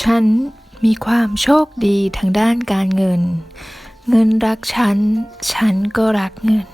ฉันมีความโชคดีทางด้านการเงิน เงินรักฉัน ฉันก็รักเงิน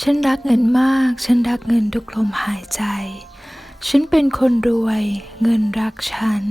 ฉันรักเงินมาก ฉันรักเงินทุกลมหายใจ ฉันเป็นคนรวย เงินรักฉัน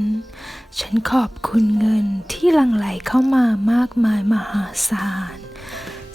ฉันขอบคุณเงินที่หลั่งไหลเข้ามามากมายมหาศาล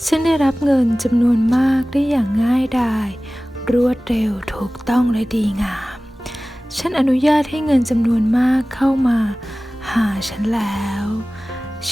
ฉันได้รับเงินจำนวนมากได้อย่างง่ายดาย รวดเร็วถูกต้องและดีงาม ฉันอนุญาตให้เงินจำนวนมากเข้ามา หาฉันแล้ว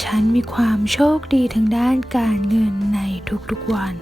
ฉันมีความโชคดีทางด้านการเงินในทุกๆวัน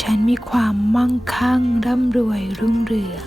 ฉันมีความมั่งคั่งร่ำรวยรุ่งเรือง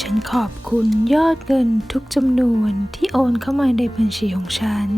ฉันขอบคุณยอดเงินทุกจำนวนที่โอนเข้ามาในบัญชีของฉัน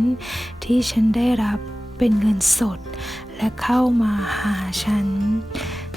ที่ฉันได้รับเป็นเงินสด และเข้ามาหาฉัน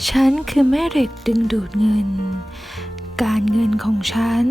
ฉันคือแม่เหล็กดึงดูดเงิน การเงินของฉัน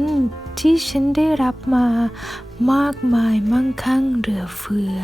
ที่ฉันได้รับมามากมายมั่งคั่งเหลือเฟือ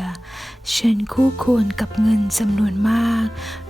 ฉันคู่ควรกับเงินจำนวนมาก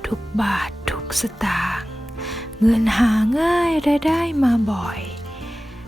ทุกบาททุกสตางค์เงินหาง่ายและได้มาบ่อย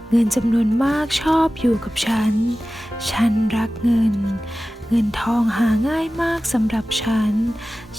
เงินจำนวนมากชอบอยู่กับฉัน ฉันรักเงิน เงินทองหาง่ายมากสำหรับฉัน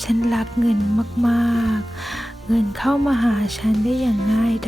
ฉันรักเงินมากๆ เงินเข้ามาหาฉันได้อย่างง่ายดาย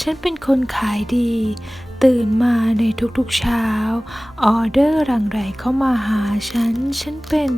ฉันเป็นคนขายดี ตื่นมาในทุกๆเช้า ออเดอร์รังไหลเข้ามาหาฉัน ฉันเป็น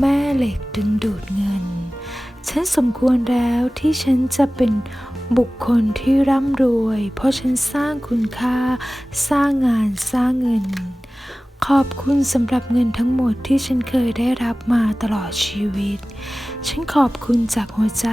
แม่เหล็กดึงดูดเงิน ฉันสมควรแล้วที่ฉันจะเป็นบุคคลที่ร่ำรวย เพราะฉันสร้างคุณค่า สร้างงานสร้างเงิน ขอบคุณสำหรับเงินทั้งหมดที่ฉันเคยได้รับมาตลอดชีวิต ฉันขอบคุณจากหัวใจ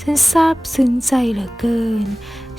ฉันซาบซึ้งใจเหลือเกิน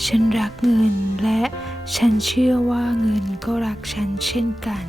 ฉันรักเงินและฉันเชื่อว่าเงินก็รักฉันเช่นกัน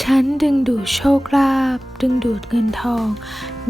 ฉันดึงดูดโชคลาภดึงดูดเงินทอง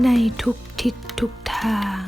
ในทุกทิศทุกทาง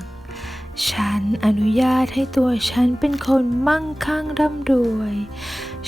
ฉันอนุญาตให้ตัวฉันเป็นคนมั่งคั่งร่ำรวย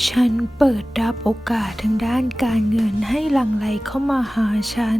ฉันเปิดรับโอกาสทางด้านการเงินให้หลั่งไหลเข้ามาหาฉัน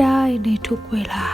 ได้ในทุกเวลา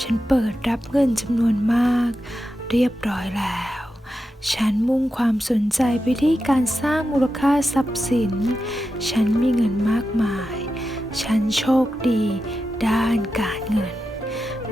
ฉันเปิดรับเงินจำนวนมาก เรียบร้อยแล้ว ฉันมุ่งความสนใจไปที่การสร้างมูลค่าทรัพย์สิน ฉันมีเงินมากมาย ฉันโชคดีด้านการเงิน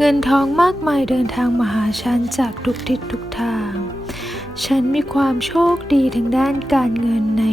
เงินทองมากมายเดินทางมาหาฉันจากทุกทิศทุกทาง ฉันมีความโชคดีทางด้านการเงินใน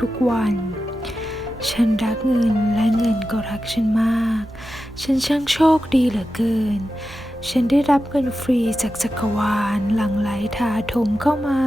ทุกๆวัน ฉันรักเงินและเงินก็รักฉันมาก ฉันช่างโชคดีเหลือเกิน ฉันได้รับเงินฟรีจากจักรวาลหลั่งไหลถาโถมเข้ามา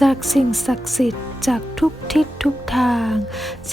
จากสิ่งศักดิ์สิทธิ์จากทุกทิศทุกทาง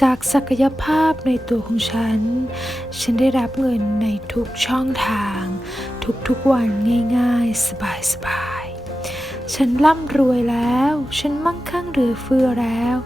จากศักยภาพในตัวของฉัน ฉันได้รับเงินในทุกช่องทาง ทุกๆวันง่ายๆ สบายๆ ฉันร่ำรวยแล้ว ฉันมั่งคั่งเหลือเฟือแล้ว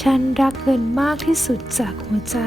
ฉันรักเงินมากที่สุดจากหัวใจ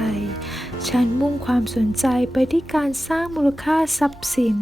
ฉันมุ่งความสนใจไปที่การสร้างมูลค่าทรัพย์สิน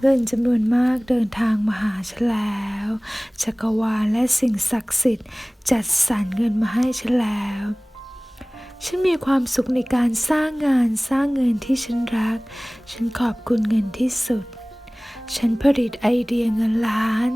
เงินจำนวนมากเดินทางมาหาฉันแล้ว จักรวาลและสิ่งศักดิ์สิทธิ์ จัดสรรเงินมาให้ฉันแล้วฉันมีความสุขในการสร้างงานสร้างเงินที่ฉันรัก ฉันขอบคุณเงินที่สุด ฉันผลิตไอเดียเงินล้าน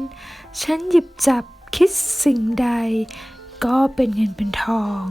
ฉันหยิบจับคิดสิ่งใด ก็เป็นเงินเป็นทอง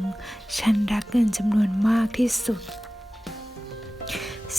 ฉันรักเงินจำนวนมากที่สุด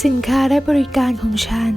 สินค้าและบริการของฉัน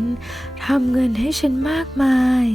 ทำเงินให้ฉันมากมาย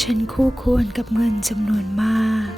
ฉันคู่ควรกับเงินจำนวนมาก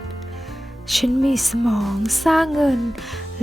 ฉันมีสมองสร้างเงิน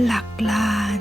หลักล้าน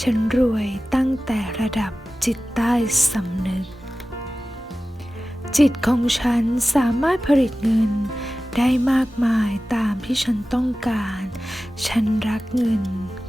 ฉันรวยตั้งแต่ระดับจิตใต้สำนึก จิตของฉันสามารถผลิตเงินได้มากมายตามที่ฉันต้องการ ฉันรักเงิน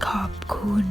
ขอบคุณ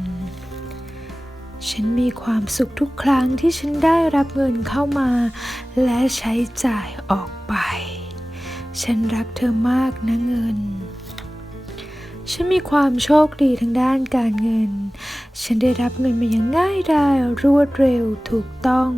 ฉันมีความสุขทุกครั้งที่ฉันได้รับเงินเข้ามา และใช้จ่ายออกไป ฉันรักเธอมากนะเงิน ฉันมีความโชคดีทางด้านการเงิน ฉันได้รับเงินมาอย่างง่ายดายรวดเร็วถูกต้อง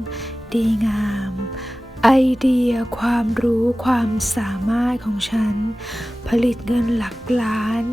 ดีงาม ไอเดียความรู้ความสามารถของฉัน ผลิตเงินหลักล้าน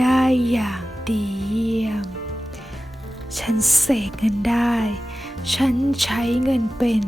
ได้อย่างดีเยี่ยม ฉันเสกเงินได้ ฉันใช้เงินเป็น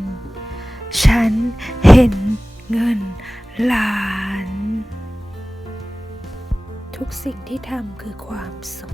ฉันเห็นเงินล้าน ทุกสิ่งที่ทำคือความสุข